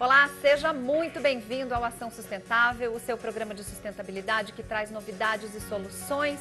Olá, seja muito bem-vindo ao Ação Sustentável, o seu programa de sustentabilidade que traz novidades e soluções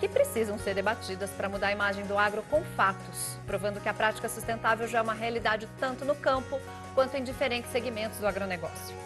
que precisam ser debatidas para mudar a imagem do agro com fatos, provando que a prática sustentável já é uma realidade tanto no campo quanto em diferentes segmentos do agronegócio.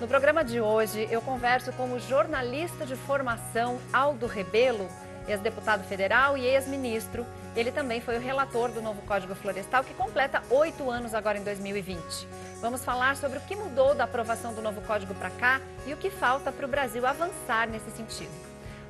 No programa de hoje, eu converso com o jornalista de formação Aldo Rebelo, ex-deputado federal e ex-ministro. Ele também foi o relator do novo Código Florestal, que completa oito anos agora em 2020. Vamos falar sobre o que mudou da aprovação do novo código para cá e o que falta para o Brasil avançar nesse sentido.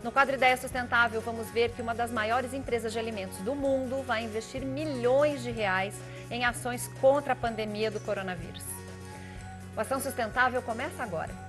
No quadro Ideia Sustentável, vamos ver que uma das maiores empresas de alimentos do mundo vai investir milhões de reais em ações contra a pandemia do coronavírus. O Ação Sustentável começa agora.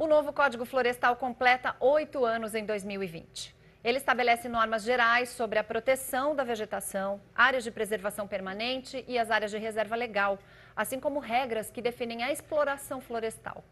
O novo Código Florestal completa oito anos em 2020. Ele estabelece normas gerais sobre a proteção da vegetação, áreas de preservação permanente e as áreas de reserva legal, assim como regras que definem a exploração florestal.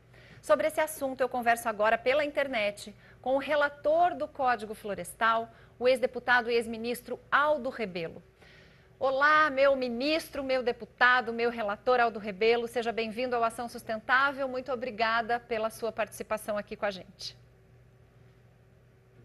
Sobre esse assunto, eu converso agora pela internet com o relator do Código Florestal, o ex-deputado e ex-ministro Aldo Rebelo. Olá, meu ministro, meu deputado, meu relator Aldo Rebelo, seja bem-vindo ao Ação Sustentável. Muito obrigada pela sua participação aqui com a gente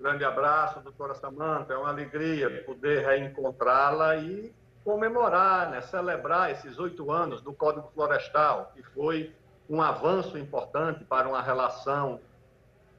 grande abraço, doutora Samanta. É uma alegria poder reencontrá-la e comemorar, né, celebrar esses oito anos do Código Florestal, que foi um avanço importante para uma relação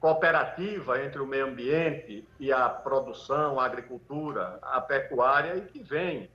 cooperativa entre o meio ambiente e a produção, a agricultura, a pecuária, e que vem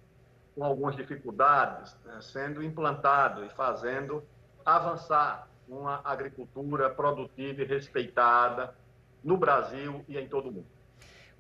com algumas dificuldades, né, sendo implantado e fazendo avançar uma agricultura produtiva e respeitada, no Brasil e em todo o mundo.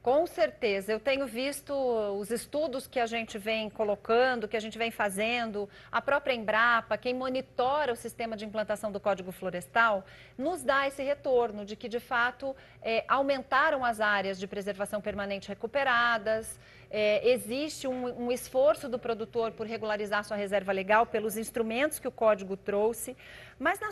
Com certeza, eu tenho visto os estudos que a gente vem colocando, que a gente vem fazendo, a própria Embrapa, quem monitora o sistema de implantação do Código Florestal, nos dá esse retorno de que, de fato, é, aumentaram as áreas de preservação permanente recuperadas, é, existe um, um esforço do produtor por regularizar sua reserva legal pelos instrumentos que o código trouxe. Mas, na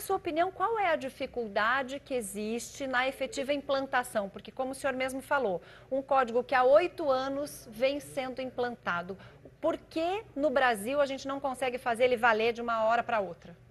sua opinião, qual é a dificuldade que existe na efetiva implantação? Porque, como o senhor mesmo falou, um código que há oito anos vem sendo implantado. Por que no Brasil a gente não consegue fazer ele valer de uma hora para outra?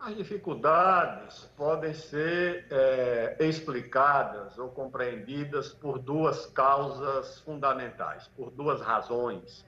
As dificuldades podem ser é, explicadas ou compreendidas por duas causas fundamentais, por duas razões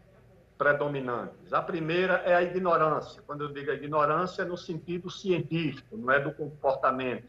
predominantes. A primeira é a ignorância. Quando eu digo ignorância, é no sentido científico, não é do comportamento,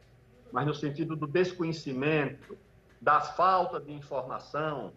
mas no sentido do desconhecimento, da falta de informação,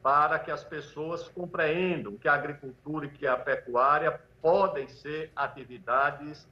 para que as pessoas compreendam que a agricultura e que a pecuária podem ser atividades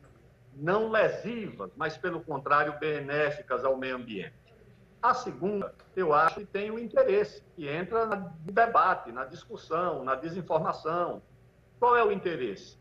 não lesivas, mas pelo contrário, benéficas ao meio ambiente. A segunda, eu acho que tem o interesse, que entra no debate, na discussão, na desinformação. Qual é o interesse?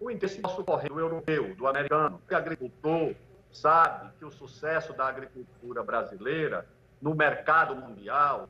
O interesse nosso correto, do europeu, do americano, que agricultor sabe que o sucesso da agricultura brasileira no mercado mundial,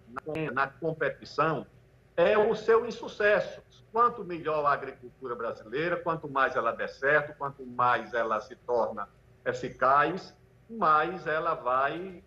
na competição, é o seu insucesso. Quanto melhor a agricultura brasileira, quanto mais ela der certo, quanto mais ela se torna eficaz, mais ela vai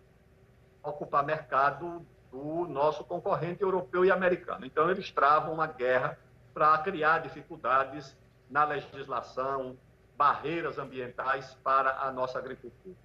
ocupar mercado do nosso concorrente europeu e americano. Então, eles travam uma guerra para criar dificuldades na legislação, barreiras ambientais para a nossa agricultura.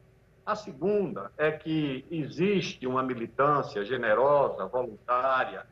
A segunda é que existe uma militância generosa, voluntária,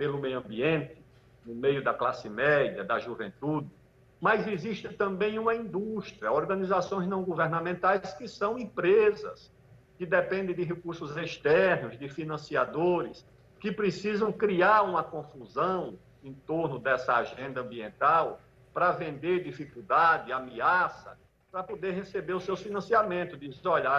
pelo meio ambiente, no meio da classe média, da juventude, mas existe também uma indústria, organizações não governamentais que são empresas, que dependem de recursos externos, de financiadores, que precisam criar uma confusão em torno dessa agenda ambiental para vender dificuldade, ameaça, para poder receber o seu financiamento. Diz, olha, a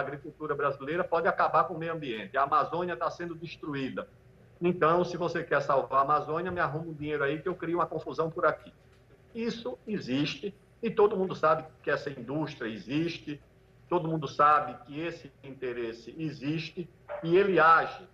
agricultura brasileira pode acabar com o meio ambiente, a Amazônia está sendo destruída. Então, se você quer salvar a Amazônia, me arruma um dinheiro aí que eu crio uma confusão por aqui. Isso existe e todo mundo sabe que essa indústria existe, todo mundo sabe que esse interesse existe e ele age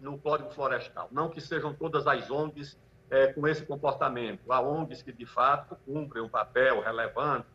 no Código Florestal. Não que sejam todas as ONGs é, com esse comportamento. Há ONGs que, de fato, cumprem um papel relevante,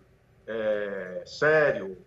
é, sério,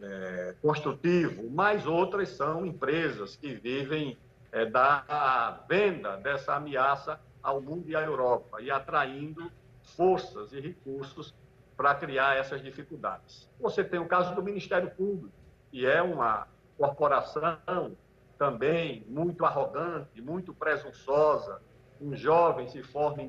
é, construtivo, mas outras são empresas que vivem é, da venda dessa ameaça ao mundo e à Europa e atraindo forças e recursos para criar essas dificuldades. Você tem o caso do Ministério Público, que é uma corporação também muito arrogante, muito presunçosa. Um jovem se forma em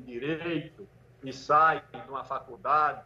direito e sai de uma faculdade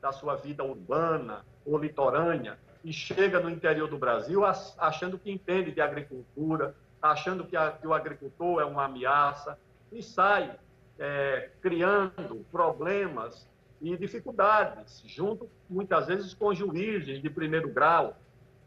da sua vida urbana ou litorânea e chega no interior do Brasil achando que entende de agricultura, achando que, a, que o agricultor é uma ameaça e sai é, criando problemas e dificuldades, junto muitas vezes com juízes de primeiro grau,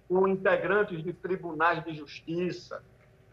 com integrantes de tribunais de justiça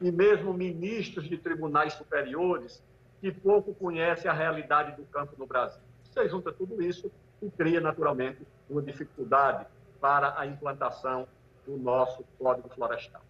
e mesmo ministros de tribunais superiores que pouco conhecem a realidade do campo no Brasil. Você junta tudo isso e cria, naturalmente, uma dificuldade para a implantação do nosso Código Florestal.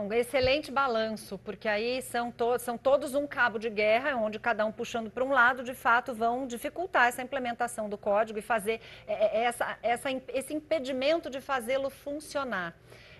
Um excelente balanço, porque aí são, to são todos um cabo de guerra, onde cada um puxando para um lado, de fato, vão dificultar essa implementação do código e fazer é, é, essa, essa, esse impedimento de fazê-lo funcionar.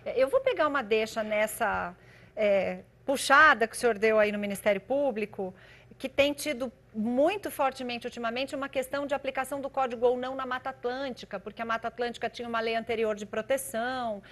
É, eu vou pegar uma deixa nessa é, puxada que o senhor deu aí no Ministério Público, que tem tido muito fortemente ultimamente uma questão de aplicação do código ou não na Mata Atlântica, porque a Mata Atlântica tinha uma lei anterior de proteção.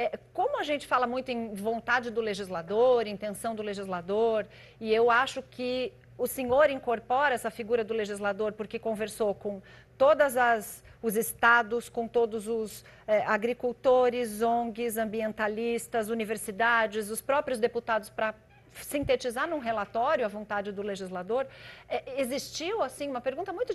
É, como a gente fala muito em vontade do legislador, intenção do legislador, e eu acho que o senhor incorpora essa figura do legislador porque conversou com todas as os estados, com todos os é, agricultores, ONGs, ambientalistas, universidades, os próprios deputados para sintetizar num relatório a vontade do legislador, é, existiu, assim, uma pergunta muito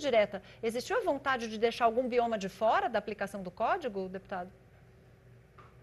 direta, existiu a vontade de deixar algum bioma de fora da aplicação do código, deputado?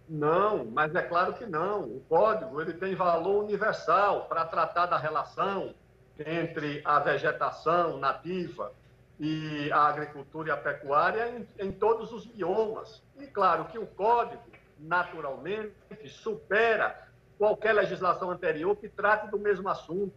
Não, mas é claro que não. O código ele tem valor universal para tratar da relação entre a vegetação nativa e a agricultura e a pecuária em, em todos os biomas. E claro que o código, naturalmente, supera qualquer legislação anterior que trate do mesmo assunto.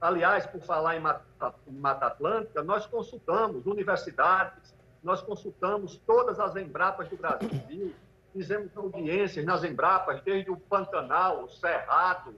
Aliás, por falar em Mata, Mata Atlântica, nós consultamos universidades, nós consultamos todas as Embrapas do Brasil, fizemos audiências nas Embrapas, desde o Pantanal, o Cerrado,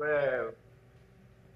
é,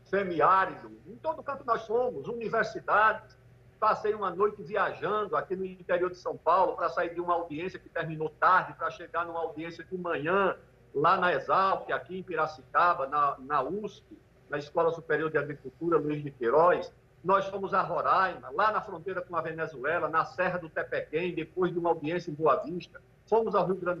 semiárido, em todo canto nós somos, universidades. Passei uma noite viajando aqui no interior de São Paulo para sair de uma audiência que terminou tarde, para chegar numa audiência de manhã, lá na Exalc, aqui em Piracicaba, na, na USP, na Escola Superior de Agricultura Luiz de Queiroz. Nós fomos a Roraima, lá na fronteira com a Venezuela, na Serra do Tepequém, depois de uma audiência em Boa Vista. Fomos ao Rio Grande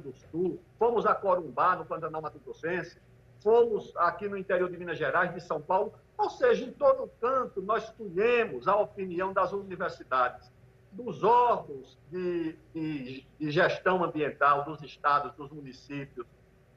do Sul, fomos a Corumbá, no Pantanal Mato Grossense, fomos aqui no interior de Minas Gerais, de São Paulo. Ou seja, em todo canto, nós colhemos a opinião das universidades, dos órgãos de, de, de gestão ambiental, dos estados, dos municípios,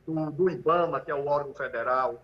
do, do IBAMA, que é o órgão federal,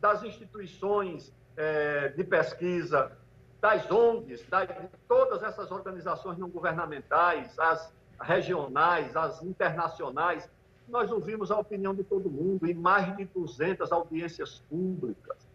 das instituições é, de pesquisa, das ONGs, das, de todas essas organizações não governamentais, as regionais, as internacionais, nós ouvimos a opinião de todo mundo em mais de 200 audiências públicas.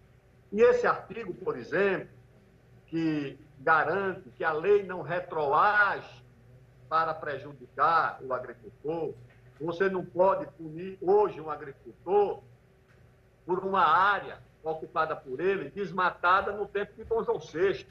E esse artigo, por exemplo, que garante que a lei não retroage para prejudicar o agricultor, você não pode punir hoje um agricultor por uma área ocupada por ele, desmatada no tempo de Dom João VI,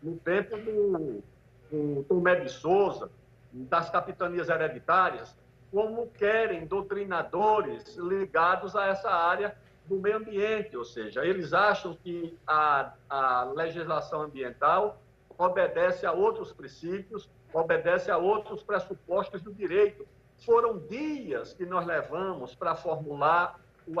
no tempo do, do Tomé de Souza, das capitanias hereditárias, como querem doutrinadores ligados a essa área do meio ambiente, ou seja, eles acham que a, a legislação ambiental obedece a outros princípios, obedece a outros pressupostos do direito, foram dias que nós levamos para formular o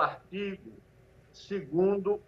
artigo segundo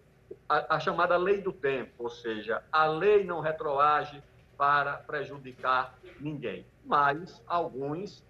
a, a, chamada lei do tempo, ou seja, a lei não retroage para prejudicar ninguém, mas alguns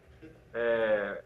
é,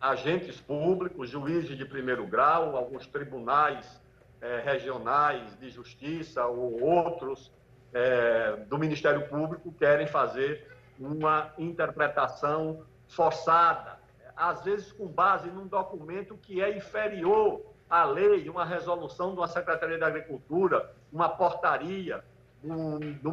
agentes públicos, juízes de primeiro grau, alguns tribunais é, regionais de justiça ou outros é, do Ministério Público querem fazer uma interpretação forçada, às vezes com base num documento que é inferior à lei, uma resolução de uma Secretaria da Agricultura, uma portaria do, do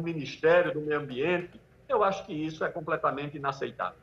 Ministério do Meio Ambiente. Eu acho que isso é completamente inaceitável.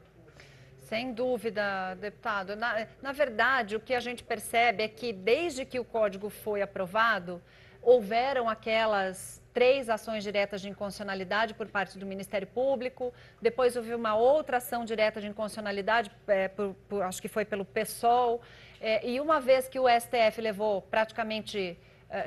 Sem dúvida, deputado. Na, na, verdade, o que a gente percebe é que desde que o código foi aprovado, houveram aquelas três ações diretas de inconstitucionalidade por parte do Ministério Público, depois houve uma outra ação direta de inconstitucionalidade, é, por, por, acho que foi pelo PSOL, é, e uma vez que o STF levou praticamente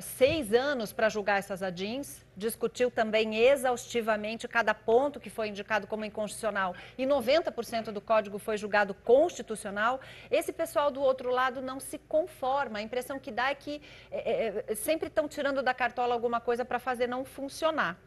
seis anos para julgar essas ADINs, discutiu também exaustivamente cada ponto que foi indicado como inconstitucional e 90% do código foi julgado constitucional, esse pessoal do outro lado não se conforma. A impressão que dá é que é, é, sempre estão tirando da cartola alguma coisa para fazer não funcionar.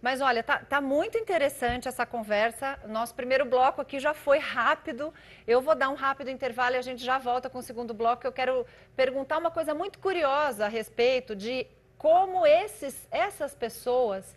Mas olha, tá, tá, muito interessante essa conversa. Nosso primeiro bloco aqui já foi rápido. Eu vou dar um rápido intervalo e a gente já volta com o segundo bloco. Eu quero perguntar uma coisa muito curiosa a respeito de como esses, essas pessoas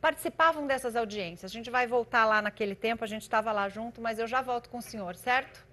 participavam dessas audiências. A gente vai voltar lá naquele tempo, a gente estava lá junto, mas eu já volto com o senhor, certo?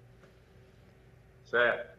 Certo.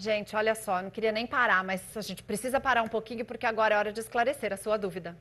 Gente, olha só, não queria nem parar, mas a gente precisa parar um pouquinho porque agora é hora de esclarecer a sua dúvida.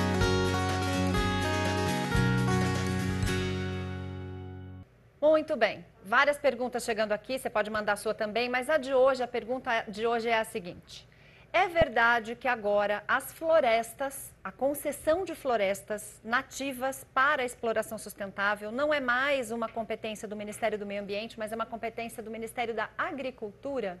Muito bem, várias perguntas chegando aqui, você pode mandar a sua também, mas a de hoje, a pergunta de hoje é a seguinte. É verdade que agora as florestas, a concessão de florestas nativas para exploração sustentável não é mais uma competência do Ministério do Meio Ambiente, mas é uma competência do Ministério da Agricultura?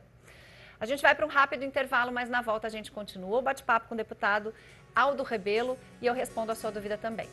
A gente vai para um rápido intervalo, mas na volta a gente continua o bate-papo com o deputado Aldo Rebelo e eu respondo a sua dúvida também.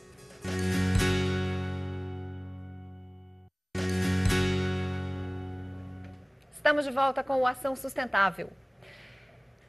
Estamos de volta com o Ação Sustentável.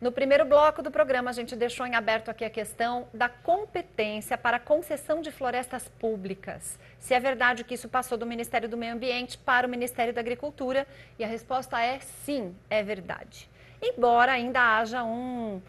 No primeiro bloco do programa, a gente deixou em aberto aqui a questão da competência para concessão de florestas públicas. Se é verdade que isso passou do Ministério do Meio Ambiente para o Ministério da Agricultura, e a resposta é sim, é verdade. Embora ainda haja um,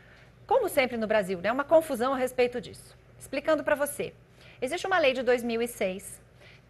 como sempre no Brasil, né, uma confusão a respeito disso. Explicando para você. Existe uma lei de 2006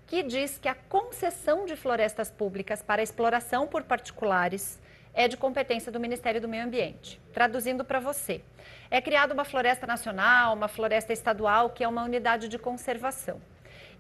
que diz que a concessão de florestas públicas para exploração por particulares é de competência do Ministério do Meio Ambiente. Traduzindo para você, é criada uma floresta nacional, uma floresta estadual, que é uma unidade de conservação.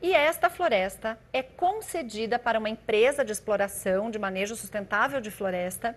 E esta floresta é concedida para uma empresa de exploração, de manejo sustentável de floresta,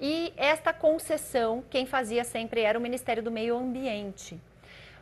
e esta concessão, quem fazia sempre era o Ministério do Meio Ambiente.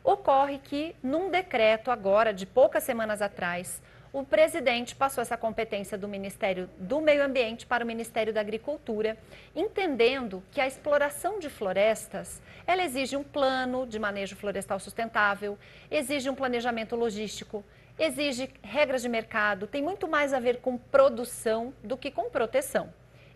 Ocorre que, num decreto agora, de poucas semanas atrás, o presidente passou essa competência do Ministério do Meio Ambiente para o Ministério da Agricultura, entendendo que a exploração de florestas, ela exige um plano de manejo florestal sustentável, exige um planejamento logístico, exige regras de mercado, tem muito mais a ver com produção do que com proteção.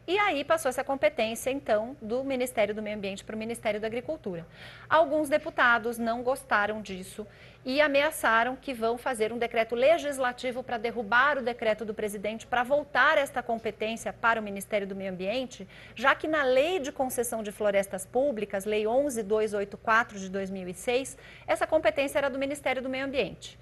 E aí passou essa competência, então, do Ministério do Meio Ambiente para o Ministério da Agricultura. Alguns deputados não gostaram disso e ameaçaram que vão fazer um decreto legislativo para derrubar o decreto do presidente para voltar esta competência para o Ministério do Meio Ambiente, já que na Lei de Concessão de Florestas Públicas, Lei 11284 de 2006, essa competência era do Ministério do Meio Ambiente.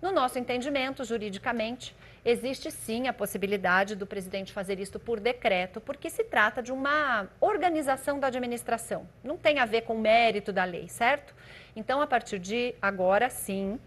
No nosso entendimento, juridicamente, existe sim a possibilidade do presidente fazer isto por decreto, porque se trata de uma organização da administração. Não tem a ver com o mérito da lei, certo? Então, a partir de agora, sim,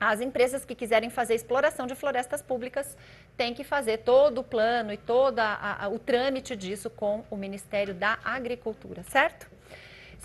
as empresas que quiserem fazer exploração de florestas públicas têm que fazer todo o plano e todo o trâmite disso com o Ministério da Agricultura, certo?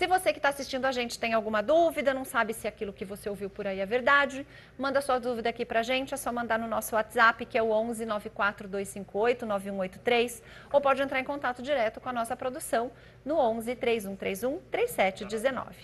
Se você que está assistindo a gente tem alguma dúvida, não sabe se aquilo que você ouviu por aí é verdade, manda sua dúvida aqui para a gente, é só mandar no nosso WhatsApp, que é o 11 94258 9183, ou pode entrar em contato direto com a nossa produção no 11 3131 3719.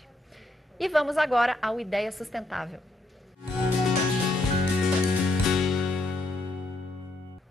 E vamos agora ao Ideia Sustentável.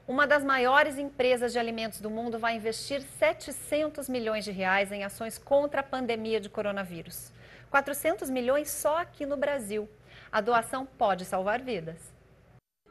Uma das maiores empresas de alimentos do mundo vai investir 700 milhões de reais em ações contra a pandemia de coronavírus. 400 milhões só aqui no Brasil. A doação pode salvar vidas.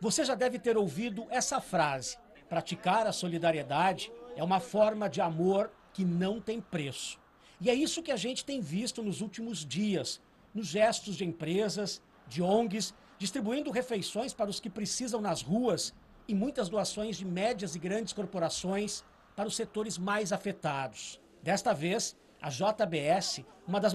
Você já deve ter ouvido essa frase: praticar a solidariedade é uma forma de amor que não tem preço. E é isso que a gente tem visto nos últimos dias, nos gestos de empresas, de ONGs, distribuindo refeições para os que precisam nas ruas e muitas doações de médias e grandes corporações para os setores mais afetados. Desta vez, a JBS, uma das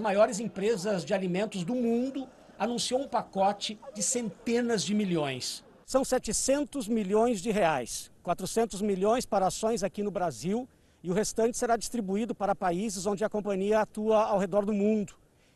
maiores empresas de alimentos do mundo, anunciou um pacote de centenas de milhões. São 700 milhões de reais, 400 milhões para ações aqui no Brasil e o restante será distribuído para países onde a companhia atua ao redor do mundo.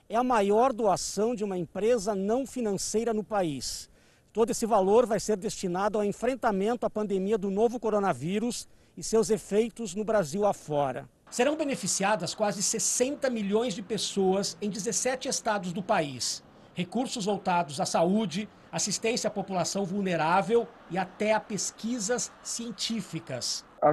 É a maior doação de uma empresa não financeira no país. Todo esse valor vai ser destinado ao enfrentamento à pandemia do novo coronavírus e seus efeitos no Brasil afora. Serão beneficiadas quase 60 milhões de pessoas em 17 estados do país. Recursos voltados à saúde, assistência à população vulnerável e até a pesquisas científicas. A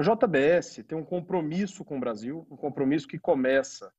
JBS tem um compromisso com o Brasil, um compromisso que começa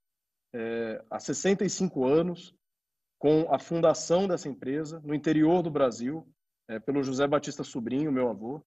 é, há 65 anos com a fundação dessa empresa no interior do Brasil, é, pelo José Batista Sobrinho, meu avô.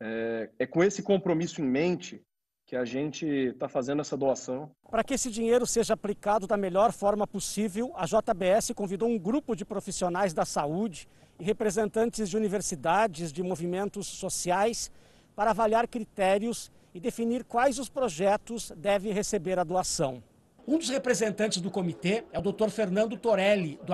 É, é com esse compromisso em mente que a gente está fazendo essa doação. Para que esse dinheiro seja aplicado da melhor forma possível, a JBS convidou um grupo de profissionais da saúde e representantes de universidades, de movimentos sociais, para avaliar critérios e definir quais os projetos devem receber a doação. Um dos representantes do comitê é o Dr. Fernando Torelli, do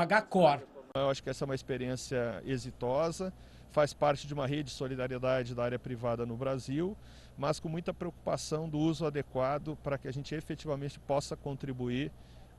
HCOR. Eu acho que essa é uma experiência exitosa, faz parte de uma rede de solidariedade da área privada no Brasil mas com muita preocupação do uso adequado para que a gente efetivamente possa contribuir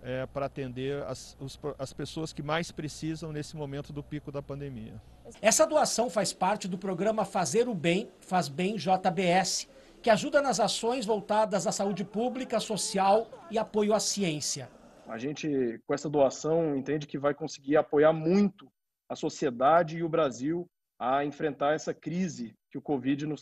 é, para atender as, as pessoas que mais precisam nesse momento do pico da pandemia. Essa doação faz parte do programa Fazer o Bem, Faz Bem JBS, que ajuda nas ações voltadas à saúde pública, social e apoio à ciência. A gente, com essa doação, entende que vai conseguir apoiar muito a sociedade e o Brasil a enfrentar essa crise que o Covid nos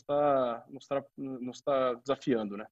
está nos tá, nos tá desafiando, né?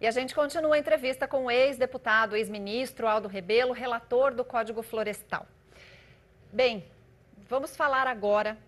E a gente continua a entrevista com o ex-deputado, ex-ministro Aldo Rebelo, relator do Código Florestal. Bem, vamos falar agora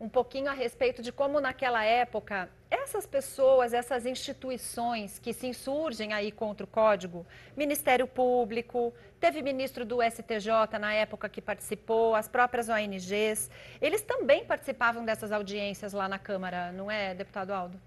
um pouquinho a respeito de como naquela época essas pessoas, essas instituições que se insurgem aí contra o código, Ministério Público, teve ministro do STJ na época que participou, as próprias ONGs, eles também participavam dessas audiências lá na Câmara, não é, deputado Aldo?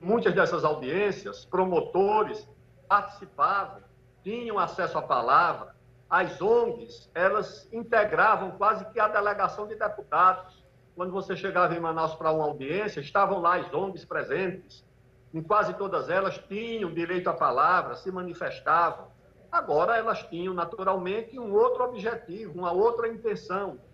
Muitas dessas audiências, promotores participavam, tinham acesso à palavra, as ONGs, elas integravam quase que a delegação de deputados quando você chegava em Manaus para uma audiência, estavam lá as ONGs presentes. Em quase todas elas tinham direito à palavra, se manifestavam. Agora elas tinham naturalmente um outro objetivo, uma outra intenção,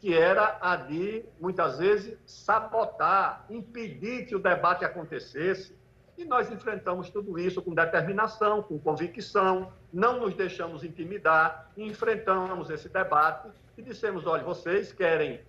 que era a de, muitas vezes, sabotar, impedir que o debate acontecesse. E nós enfrentamos tudo isso com determinação, com convicção, não nos deixamos intimidar, enfrentamos esse debate e dissemos: olha, vocês querem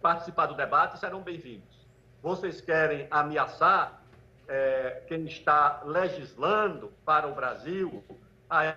participar do debate serão bem-vindos. Vocês querem ameaçar é, quem está legislando para o Brasil? Aí,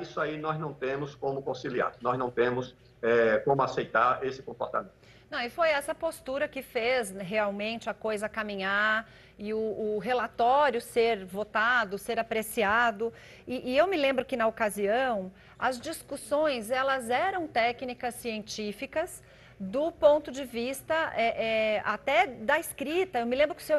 isso aí nós não temos como conciliar, nós não temos é, como aceitar esse comportamento. Não, e foi essa postura que fez realmente a coisa caminhar e o, o relatório ser votado, ser apreciado. E, e, eu me lembro que na ocasião as discussões elas eram técnicas científicas do ponto de vista é, é, até da escrita. Eu me lembro que o seu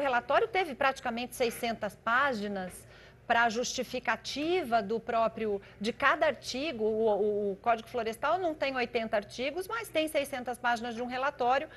relatório teve praticamente 600 páginas para a justificativa do próprio, de cada artigo. O, o, Código Florestal não tem 80 artigos, mas tem 600 páginas de um relatório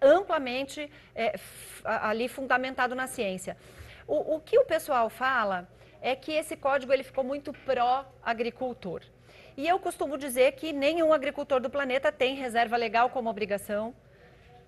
amplamente é, ali fundamentado na ciência. O, o que o pessoal fala é que esse código ele ficou muito pró-agricultor. E eu costumo dizer que nenhum agricultor do planeta tem reserva legal como obrigação.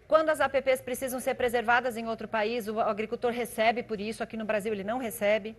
Quando as APPs precisam ser preservadas em outro país, o agricultor recebe por isso, aqui no Brasil ele não recebe.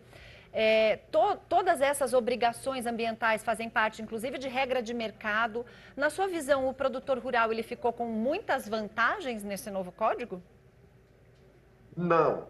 É, to, todas essas obrigações ambientais fazem parte, inclusive, de regra de mercado. Na sua visão, o produtor rural ele ficou com muitas vantagens nesse novo código? Não,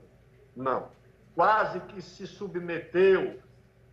não. Quase que se submeteu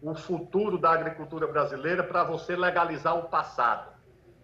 o futuro da agricultura brasileira para você legalizar o passado,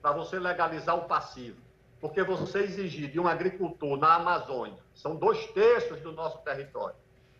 para você legalizar o passivo. Porque você exigir de um agricultor na Amazônia, são dois terços do nosso território,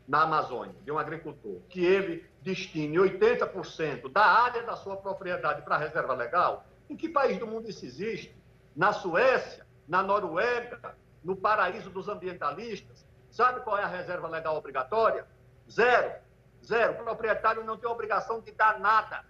na Amazônia, de um agricultor, que ele destine 80% da área da sua propriedade para reserva legal, em que país do mundo isso existe? Na Suécia, na Noruega, no paraíso dos ambientalistas. Sabe qual é a reserva legal obrigatória? Zero. Zero. O proprietário não tem obrigação de dar nada.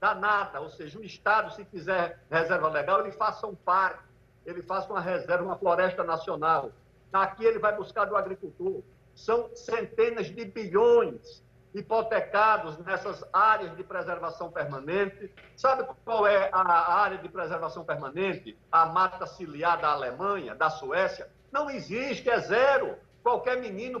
Dar nada. Ou seja, o Estado, se quiser reserva legal, ele faça um parque, ele faça uma reserva, uma floresta nacional. Aqui ele vai buscar do agricultor. São centenas de bilhões hipotecados nessas áreas de preservação permanente. Sabe qual é a área de preservação permanente? A mata ciliar da Alemanha, da Suécia? Não existe, é zero. Qualquer menino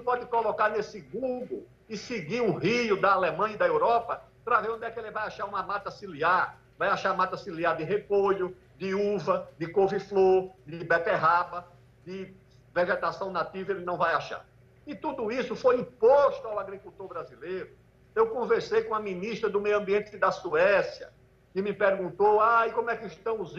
pode colocar nesse Google e seguir o rio da Alemanha e da Europa para ver onde é que ele vai achar uma mata ciliar. Vai achar mata ciliar de repolho, de uva, de couve-flor, de beterraba, de vegetação nativa, ele não vai achar. E tudo isso foi imposto ao agricultor brasileiro. Eu conversei com a ministra do Meio Ambiente da Suécia, que me perguntou: ah, e como é que estão os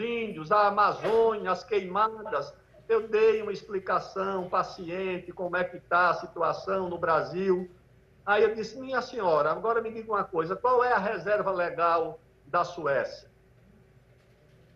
índios, a Amazônia, as queimadas? Eu dei uma explicação paciente como é que está a situação no Brasil. Aí eu disse, minha senhora, agora me diga uma coisa, qual é a reserva legal da Suécia?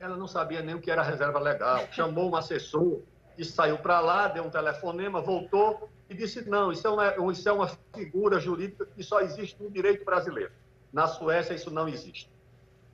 Ela não sabia nem o que era reserva legal. Chamou um assessor, e saiu para lá, deu um telefonema, voltou, e disse: não, isso é, uma, isso é uma figura jurídica que só existe no direito brasileiro. Na Suécia, isso não existe.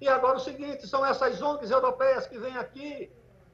E agora o seguinte: são essas ONGs europeias que vêm aqui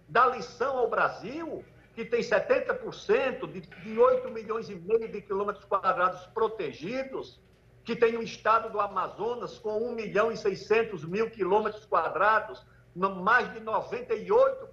dar lição ao Brasil, que tem 70% de, de 8 milhões e meio de quilômetros quadrados protegidos, que tem um estado do Amazonas com 1 milhão e 600 mil quilômetros quadrados, mais de 98%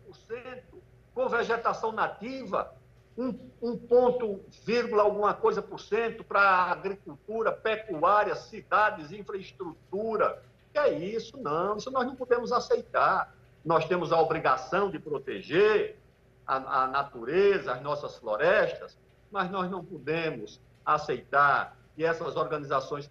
com vegetação nativa, um, um ponto, vírgula, alguma coisa por cento para agricultura, pecuária, cidades, infraestrutura. Que é isso? Não, isso nós não podemos aceitar. Nós temos a obrigação de proteger a, a natureza, as nossas florestas, mas nós não podemos aceitar que essas organizações.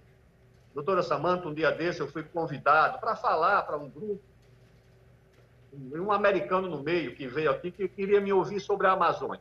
Doutora Samanta, um dia desse eu fui convidado para falar para um grupo um americano no meio que veio aqui que queria me ouvir sobre a Amazônia.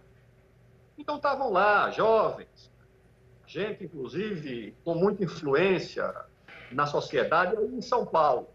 Então estavam lá, jovens, gente, inclusive, com muita influência na sociedade, em São Paulo.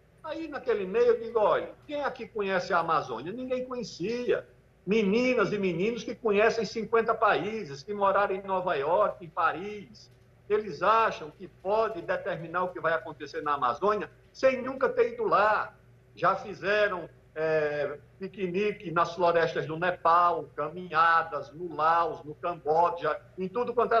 Aí, naquele meio, eu digo: olha, quem aqui conhece a Amazônia? Ninguém conhecia. Meninas e meninos que conhecem 50 países, que moraram em Nova York, em Paris. Eles acham que pode determinar o que vai acontecer na Amazônia sem nunca ter ido lá. Já fizeram é, piquenique nas florestas do Nepal, caminhadas no Laos, no Camboja, em tudo quanto é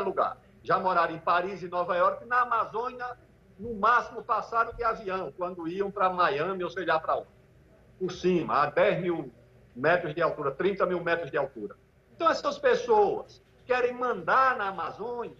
lugar. Já moraram em Paris e Nova York, na Amazônia, no máximo passaram de avião, quando iam para Miami ou sei lá para onde. Por cima, a 10 mil metros de altura, 30 mil metros de altura. Então, essas pessoas querem mandar na Amazônia,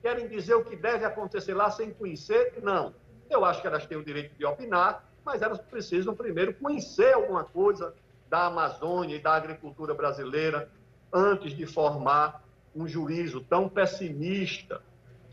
querem dizer o que deve acontecer lá sem conhecer? Não. Eu acho que elas têm o direito de opinar, mas elas precisam primeiro conhecer alguma coisa da Amazônia e da agricultura brasileira antes de formar um juízo tão pessimista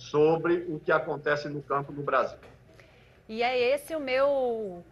sobre o que acontece no campo no Brasil. E é esse o meu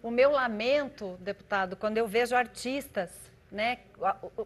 o meu lamento, deputado, quando eu vejo artistas, né,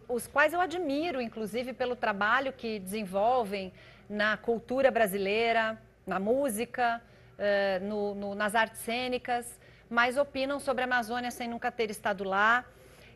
os quais eu admiro, inclusive pelo trabalho que desenvolvem na cultura brasileira, na música, eh, no, no, nas artes cênicas, mas opinam sobre a Amazônia sem nunca ter estado lá.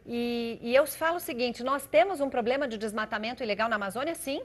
E, e eu falo o seguinte: nós temos um problema de desmatamento ilegal na Amazônia? Sim,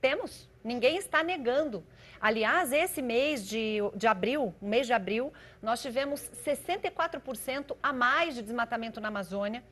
temos. Ninguém está negando. Aliás, esse mês de, de abril, mês de abril, nós tivemos 64% a mais de desmatamento na Amazônia.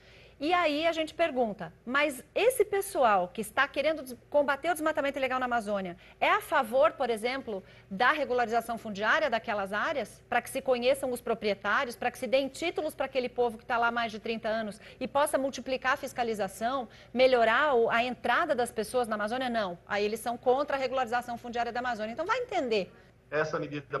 E aí a gente pergunta, mas esse pessoal que está querendo combater o desmatamento ilegal na Amazônia é a favor, por exemplo, da regularização fundiária daquelas áreas, para que se conheçam os proprietários, para que se deem títulos para aquele povo que está lá há mais de 30 anos e possa multiplicar a fiscalização, melhorar a entrada das pessoas na Amazônia? Não. Aí eles são contra a regularização fundiária da Amazônia. Então vai entender. Essa medida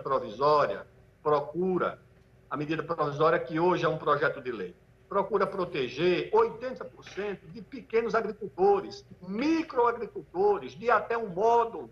provisória procura a medida provisória que hoje é um projeto de lei procura proteger 80% de pequenos agricultores, microagricultores, de até um módulo.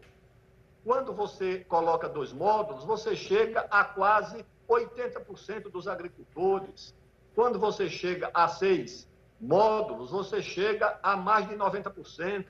Quando você coloca dois módulos, você chega a quase 80% dos agricultores. Quando você chega a seis módulos, você chega a mais de 90%.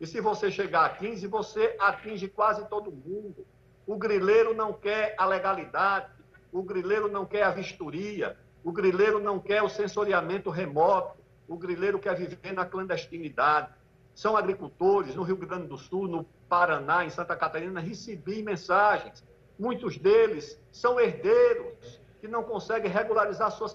E se você chegar a 15, você atinge quase todo mundo. O grileiro não quer a legalidade, o grileiro não quer a vistoria, o grileiro não quer o sensoriamento remoto, o grileiro quer viver na clandestinidade. São agricultores no Rio Grande do Sul, no Paraná, em Santa Catarina, recebi mensagens. Muitos deles são herdeiros que não conseguem regularizar suas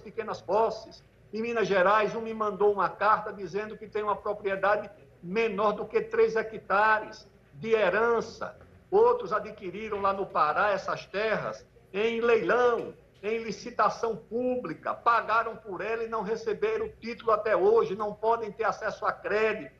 pequenas posses. Em Minas Gerais, um me mandou uma carta dizendo que tem uma propriedade menor do que 3 hectares de herança Outros adquiriram lá no Pará essas terras em leilão, em licitação pública, pagaram por ela e não receberam o título até hoje, não podem ter acesso a crédito,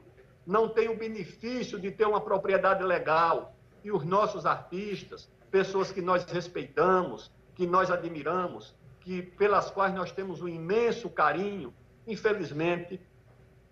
não têm o benefício de ter uma propriedade legal. E os nossos artistas, pessoas que nós respeitamos, que nós admiramos, que pelas quais nós temos um imenso carinho, infelizmente,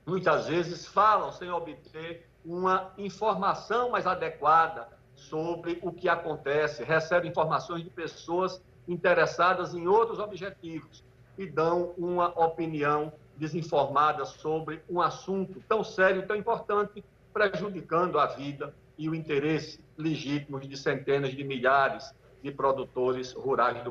muitas vezes falam sem obter uma informação mais adequada sobre o que acontece, recebem informações de pessoas interessadas em outros objetivos e dão uma opinião desinformada sobre um assunto tão sério e tão importante, prejudicando a vida e o interesse legítimo de centenas de milhares de produtores rurais do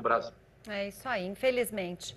Brasil. É isso aí, infelizmente.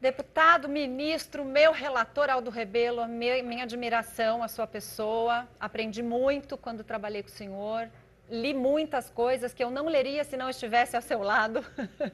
Deputado, ministro, meu relator Aldo Rebelo, minha admiração à sua pessoa. Aprendi muito quando trabalhei com o senhor li muitas coisas que eu não leria se não estivesse ao seu lado.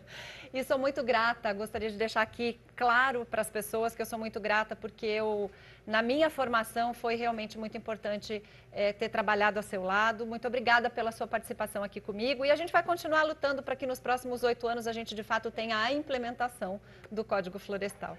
e sou muito grata. Gostaria de deixar aqui claro para as pessoas que eu sou muito grata porque eu, na minha formação, foi realmente muito importante é, ter trabalhado ao seu lado. Muito obrigada pela sua participação aqui comigo. E a gente vai continuar lutando para que nos próximos oito anos a gente, de fato, tenha a implementação do Código Florestal.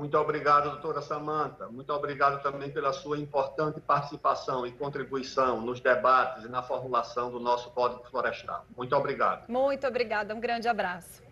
Muito obrigado, doutora Samanta. Muito obrigado também pela sua importante participação e contribuição nos debates e na formulação do nosso Código Florestal. Muito obrigado. Muito obrigada. Um grande abraço.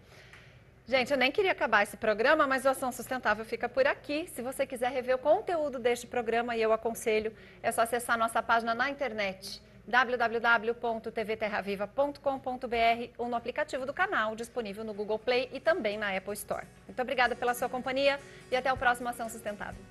Gente, eu nem queria acabar esse programa, mas o Ação Sustentável fica por aqui. Se você quiser rever o conteúdo deste programa, e eu aconselho, é só acessar nossa página na internet www.tvterraviva.com.br ou no aplicativo do canal, disponível no Google Play e também na Apple Store. Muito obrigada pela sua companhia e até o próximo Ação Sustentável.